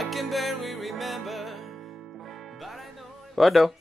I can barely remember. Frodo.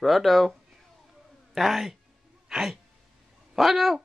Frodo. Hi. Hi. Frodo.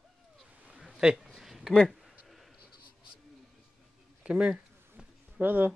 Hey, come here. Come here. Frodo.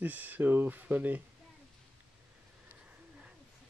He's so funny.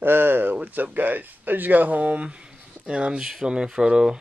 Uh, what's up, guys? I just got home and I'm just filming Frodo.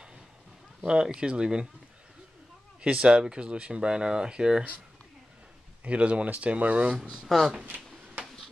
Well, he's leaving. He's sad because Lucy and Brian are not here. He doesn't want to stay in my room. Huh?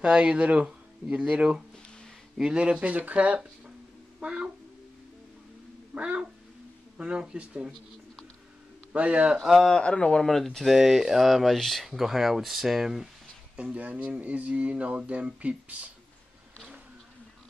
Hi, you little, you little, you little piece of crap. Meow. Meow. Oh no, he's staying. But yeah, uh, I don't know what I'm gonna do today. Um, I just go hang out with Sam and Danny and Izzy and all them peeps.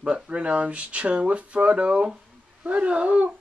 But right now I'm just chilling with Frodo. Frodo.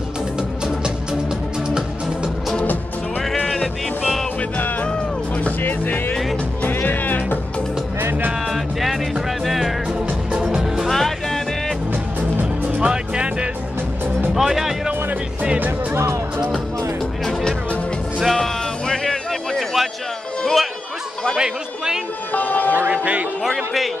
To be seen. Never mind. Never mind. I know, she never wants to be seen. So uh, we're here at the to watch. Uh, who, who's, wait, who's playing? Morgan Page. Morgan Page.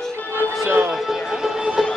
So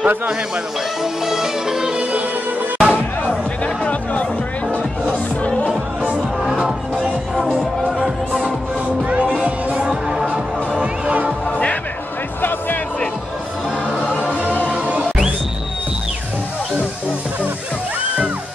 that's not him, by the way.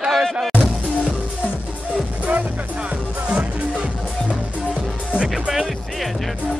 That was a good time. I can barely see it, dude.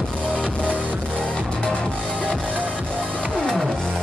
Thank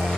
you.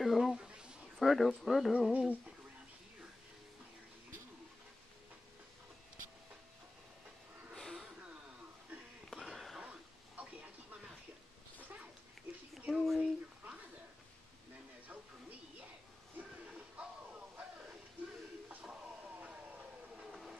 Frodo, Frodo, Frodo.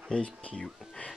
He's cute.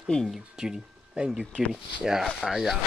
Hey, you cutie. Hey, you cutie. Yeah, ah, yeah.